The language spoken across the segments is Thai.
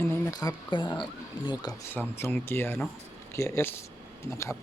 อันนี้นะครับก็อยู่กับ Samsung Gear เนาะ Gear S นะครับ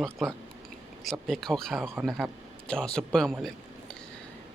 หลักๆ สเปคคร่าวๆเขานะครับ จอ Super AMOLED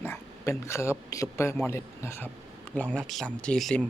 นะเป็นเค r ร์ฟ Super AMOLED นะครับรองรับ 3G SIM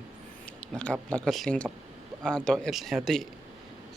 นะครับ แล้วก็ซิงกับอ่าตัว S Healthy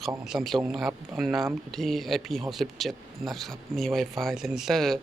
ของ Samsung นะครับเอาน้ำอยู่ที่ IP67 นะครับ มี Wi-Fi เซนเซอร์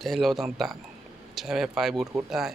ใช้โลต่างๆ ใช้ Wi-Fi บลูทูธได้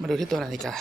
มาดูที่ตัวนาฬิกา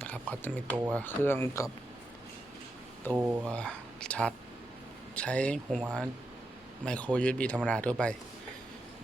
นะครับเขาจะมีตัวเครื่องกับตัวชาร์จ ใช้หัวไมโคร USB ธรรมดาทั่วไป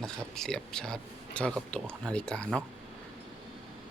นะครับ เสียบชาร์จเข้ากับตัวนาฬิกาเนาะ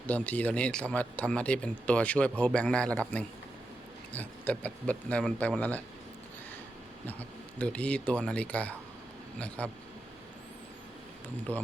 เดิมทีตัวนี้สามารถทำหน้าที่เป็นตัวช่วย power bank ได้ระดับหนึ่ง นะแต่แบตเบิดเนี่ยมันไปหมดแล้วแหละนะครับดูที่ตัวนาฬิกานะครับรวม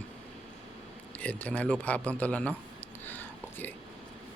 ๆเห็นจากในรูปภาพเบื้องต้นแล้วเนาะโอเค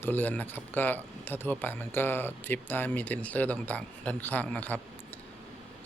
ตัวเรือนนะครับก็ถ้าทั่วไปมันก็ฟิปได้มีเซนเซอร์ต่างๆ ด้านข้างนะครับ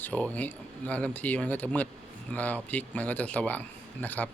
โชว์อย่างนี้แล้วเริ่มทีมันก็จะมืดแล้วพลิกมันก็จะสว่างนะครับ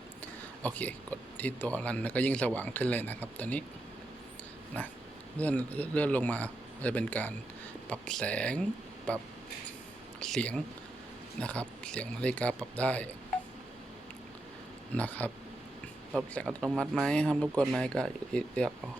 โอเค กดที่ตัวรันแล้วก็ยิ่งสว่างขึ้นเลยนะครับตัวนี้นะเลื่อนเลื่อนลงมา จะเป็นการปรับแสง ปรับเสียงนะครับ เสียงนาฬิกาปรับได้นะครับปรับแสงอัตโนมัติไหมห้ามรบกวนไหมก็อยู่ที่เลือกเอา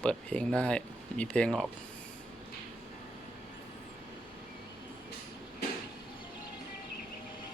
เปิดเพลงได้มีเพลงออก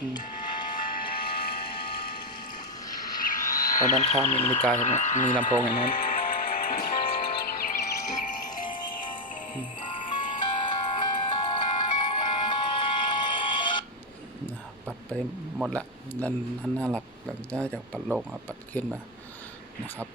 อืมแล้วด้านข้างมีนาฬิกาเห็นไหมมีลำโพงอย่างนั้น ปัดไปหมดละด้านด้านหน้าหลักหลังจากปัดลงปัดขึ้นมานะครับ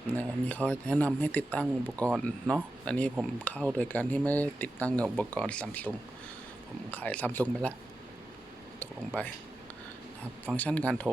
มีข้อแนะนำให้ติดตั้งอุปกรณ์เนาะอันนี้ผมเข้าโดยการที่ไม่ได้ติดตั้งกับอุปกรณ์ซัมซุงผมขายซัมซุงไปละตกลงไปนะครับฟังก์ชันการโทร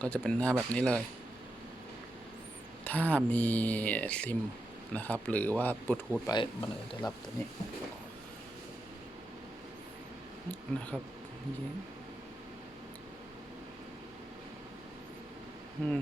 ก็จะเป็นหน้าแบบนี้เลย ถ้ามีซิม นะครับ หรือว่าบลูทูธไปมันเลยจะรับตัวนี้นะครับนี่อืม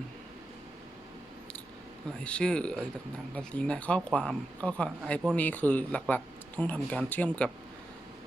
รายชื่ออะไรต่างๆก็ลิงก์ได้ข้อความก็ไอ้พวกนี้คือหลักๆ ต้องทำการเชื่อมกับ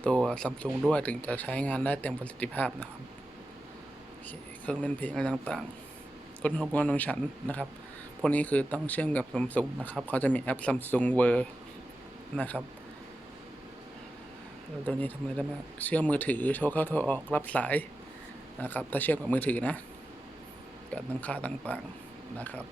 ตัวซัมซุงด้วยถึงจะใช้งานได้เต็มประสิทธิภาพนะครับเคเครื่องเล่นเพลงอะไรต่างๆกดข้อมูลของฉันนะครับ วกนี้คือต้องเชื่อมกับ Samsung นะครับเขาจะมีแอป Samsung Wear นะครับแล้วตัวนี้ทำอะไรได้บ้างเชื่อมมือถือโชว์เข้าโทรออกรับสายนะครับ ถ้าเชื่อมกับมือถือนะการตั้งค่าต่างๆนะครับ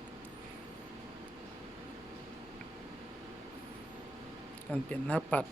การเปลี่ยนหน้าปัด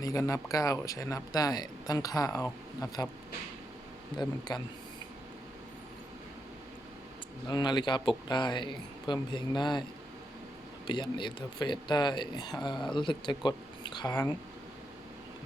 นี่ก็นับก้าวใช้นับได้ตั้งค่าเอานะครับ ได้เหมือนกัน ตั้งนาฬิกาปลุกได้ เพิ่มเพลงได้เปลี่ยนอินเทอร์เฟซได้รู้สึกจะกดค้าง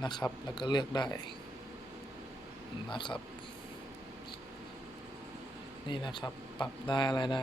นะครับ แล้วก็เลือกได้นะครับ นี่นะครับปรับได้อะไรได้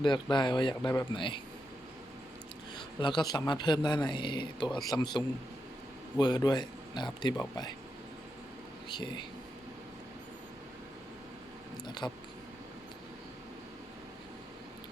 เลือกได้ว่าอยากได้แบบไหน แล้วก็สามารถเพิ่มได้ในตัว Samsung Wear ด้วยนะครับที่บอกไป โอเค นะครับ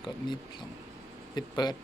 กดนี้สองปิดเปิด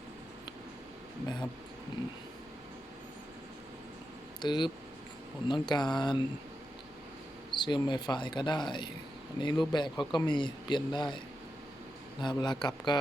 นะครับอืมตึ๊บผมต้องการเชื่อม Wi-Fi ก็ได้ อันนี้รูปแบบเขาก็มีเปลี่ยนได้นะครับเวลากลับก็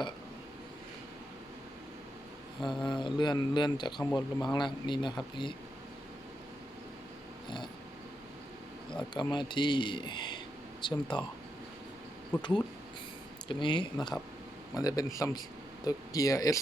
เเลื่อนเลื่อนจากข้างบนลงมาข้างล่างนี่นะครับนี้แล้วก็มาที่เชื่อมต่อบลูทูธตัวนี้นะครับ มันจะเป็นซัมตัวเกียร์ S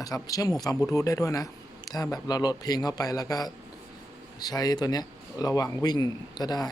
นะครับ เชื่อมหูฟังบลูทูธได้ด้วยนะ ถ้าแบบเราโหลดเพลงเข้าไปแล้วก็ใช้ตัวเนี้ยระหว่างวิ่งก็ได้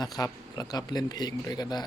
นะครับ แล้วก็เล่นเพลงไปด้วยก็ได้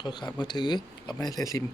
ก็ครับมือถือเราไม่ได้ใส่ซิม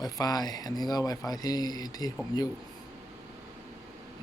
Wi-Fi อันนี้ก็ Wi-Fi ที่ที่ผมอยู่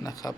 นะครับ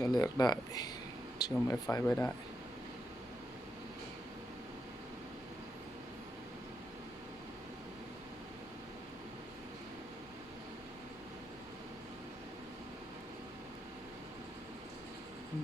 ก็เลือกได้ เชื่อม Wi-Fi ไว้ได้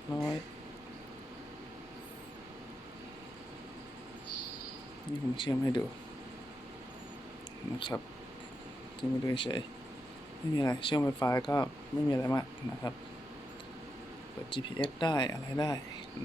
เรียบร้อย นี่ผมเชื่อมให้ดู นะครับที่ไม่ดูเฉยไม่มีอะไร เชื่อมไวไฟก็ไม่มีอะไรมากนะครับ เปิด GPS ได้อะไรได้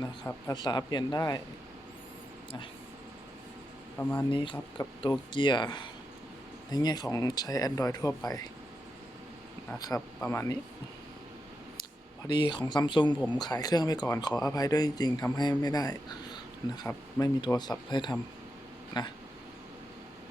นะครับ ภาษาเปลี่ยนได้นะประมาณนี้ครับกับตัวเกียร์ ในแง่ของใช้ Android ทั่วไปนะครับ ประมาณนี้ อดีของซัมซุงผมขายเครื่องไปก่อนขออภัยด้วยจริงทำให้ไม่ได้นะครับ ไม่มีโทรศัพท์ให้ทำนะ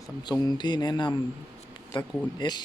ซัมซุงที่แนะนำตระกูล S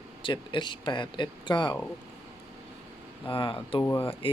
S7 S8 S9 อ่าตัว A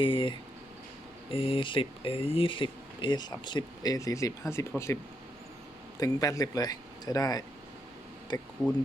A10 A20 A30 A40 50 60 ถึง 80 เลยจะได้ แต่คูณ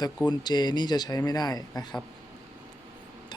ตระกูล J นี่จะใช้ไม่ได้นะครับ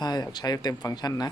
ถ้าอยากใช้เต็มฟังก์ชันนะ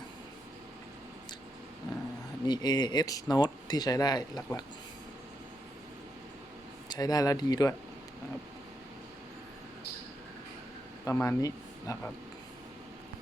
อ่ามี AS Note ที่ใช้ได้หลักๆ ใช้ได้แล้วดีด้วย ประมาณนี้นะครับ